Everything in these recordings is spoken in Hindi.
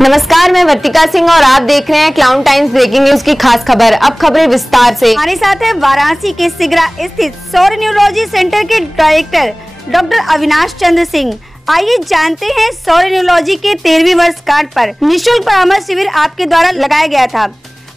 नमस्कार मैं वर्तिका सिंह और आप देख रहे हैं क्लाउन टाइम्स ब्रेकिंग न्यूज़ की खास खबर। अब खबरें विस्तार से। हमारे साथ है वाराणसी के सिगरा स्थित सौर न्यूरोलॉजी सेंटर के डायरेक्टर डॉक्टर अविनाश चंद्र सिंह। आइए जानते हैं सौर न्यूरोलॉजी के तेरहवीं वर्ष कार्ड पर निशुल्क परामर्श शिविर आपके द्वारा लगाया गया था।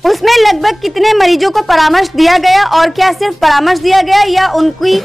उसमें लगभग कितने मरीजों को परामर्श दिया गया और क्या सिर्फ़ परामर्श दिया गया या उनकी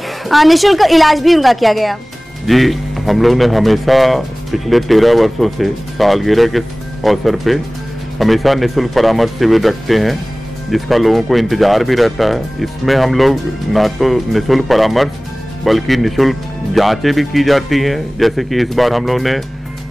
निशुल्क इलाज भी उनका किया गया? जी हम लोग ने हमेशा पिछले तेरह वर्षों से सालगिरह के अवसर पे हमेशा निशुल्क परामर्श शिविर रखते हैं, जिसका लोगों को इंतज़ार भी रहता है। इसमें हम लोग ना तो निशुल्क परामर्श, बल्कि निशुल्क जांचें भी की जाती हैं। जैसे कि इस बार हम लोग ने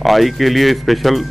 आई के लिए स्पेशल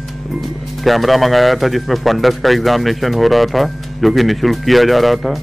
कैमरा मंगाया था, जिसमें फंडस का एग्जामिनेशन हो रहा था, जो कि निशुल्क किया जा रहा था।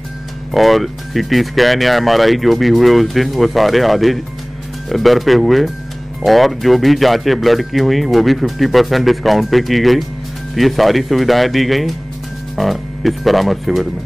और सीटी स्कैन या एमआरआई जो भी हुए उस दिन, वो सारे आधे दर पे हुए। और जो भी जांचें ब्लड की हुई, वो भी 50 परसेंट डिस्काउंट पे की गई। तो ये सारी सुविधाएँ दी गई हाँ, इस परामर्श शिविर में।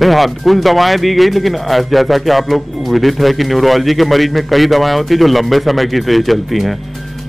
नहीं हाँ कुछ दवाएँ दी गई लेकिन जैसा कि आप लोग विदित है कि न्यूरोलॉजी के मरीज़ में कई दवाएँ होती है जो लंबे समय की से चलती हैं।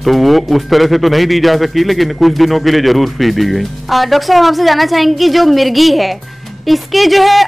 तो वो उस तरह से तो नहीं दी जा सकी लेकिन कुछ दिनों के लिए ज़रूर फ्री दी गई। डॉक्टर साहब हम आपसे जानना चाहेंगे कि जो मिर्गी है इसके जो है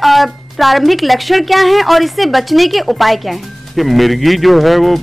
प्रारंभिक लक्षण क्या हैं और इससे बचने के उपाय क्या हैं? कि मिर्गी जो है वो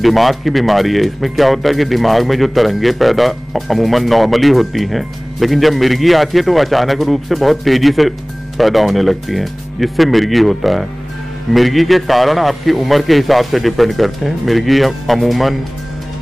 दिमाग की बीमारी है। इसमें क्या होता है कि दिमाग में जो तरंगे पैदा अमूमन नॉर्मली होती हैं लेकिन जब मिर्गी आती है तो अचानक रूप से बहुत तेज़ी से पैदा होने लगती हैं, जिससे मिर्गी होता है। मिर्गी के कारण आपकी उम्र के हिसाब से डिपेंड करते हैं। मिर्गी अमूमन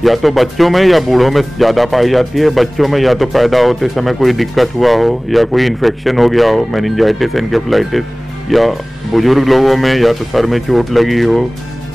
या तो बच्चों में या बूढ़ों में ज़्यादा पाई जाती है। बच्चों में या तो पैदा होते समय कोई दिक्कत हुआ हो या कोई इन्फेक्शन हो गया हो मैनजाइटिस एनकेफ्लाइटिस या बुज़ुर्ग लोगों में या तो सर में चोट लगी हो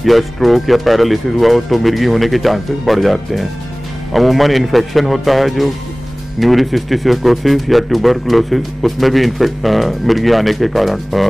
या स्ट्रोक या पैरालिसिस हुआ हो तो मिर्गी होने के चांसेस बढ़ जाते हैं। अमूमन इन्फेक्शन होता है जो न्यूरिसिस्टिसिस या ट्यूबरकुलोसिस उसमें भी मिर्गी आने के कारण अ,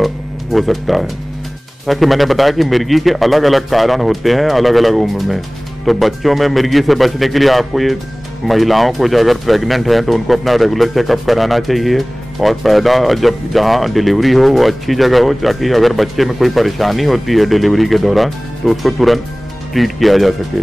हो सकता है। जैसा कि मैंने बताया कि मिर्गी के अलग अलग कारण होते हैं अलग अलग उम्र में। तो बच्चों में मिर्गी से बचने के लिए आपको ये महिलाओं को जो अगर प्रेग्नेंट हैं तो उनको अपना रेगुलर चेकअप कराना चाहिए। और पैदा जब जहाँ डिलीवरी हो वो अच्छी जगह हो ताकि अगर बच्चे में कोई परेशानी होती है डिलीवरी के दौरान तो उसको तुरंत ट्रीट किया जा सके।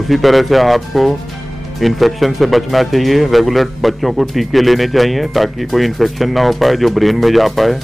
उसी तरह से आपको इन्फेक्शन से बचना चाहिए रेगुलर बच्चों को टीके लेने चाहिए ताकि कोई इन्फेक्शन ना हो पाए, जो ब्रेन में जा पाए।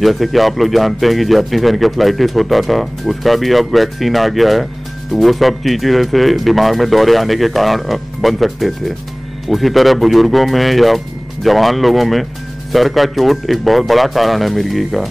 जैसे कि आप लोग जानते हैं कि जैपनीज एनकेफ्लाइटिस होता था, उसका भी अब वैक्सीन आ गया है तो वो सब चीज़ें से दिमाग में दौरे आने के कारण बन सकते थे। उसी तरह बुज़ुर्गों में या जवान लोगों में सर का चोट एक बहुत बड़ा कारण है मिर्गी का।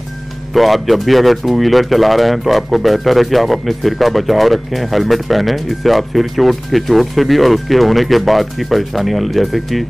तो आप जब भी अगर टू व्हीलर चला रहे हैं तो आपको बेहतर है कि आप अपने सिर का बचाव रखें हेलमेट पहने। इससे आप सिर चोट के चोट से भी और उसके होने के बाद की परेशानियाँ, जैसे कि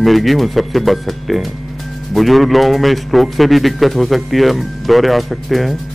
मिर्गी, उन सबसे बच सकते हैं। बुज़ुर्ग लोगों में स्ट्रोक से भी दिक्कत हो सकती है, दौरे आ सकते हैं।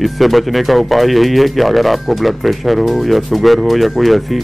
इससे बचने का उपाय यही है कि अगर आपको ब्लड प्रेशर हो या शुगर हो या कोई ऐसी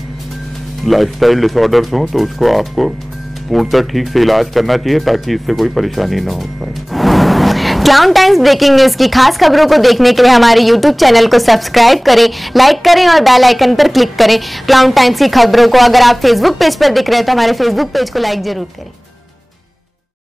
लाइफस्टाइल डिसऑर्डर्स हो तो उसको आपको पूर्णतः ठीक से इलाज करना चाहिए, ताकि इससे कोई परेशानी ना हो क्लाउन टाइम्स ब्रेकिंग न्यूज़ की खास खबरों को देखने के लिए हमारे यूट्यूब चैनल को सब्सक्राइब करें लाइक करें और बेल आइकन पर क्लिक करें। क्लाउन टाइम्स की खबरों को अगर आप फेसबुक पेज पर देख रहे हैं तो हमारे फेसबुक पेज को लाइक ज़रूर करें।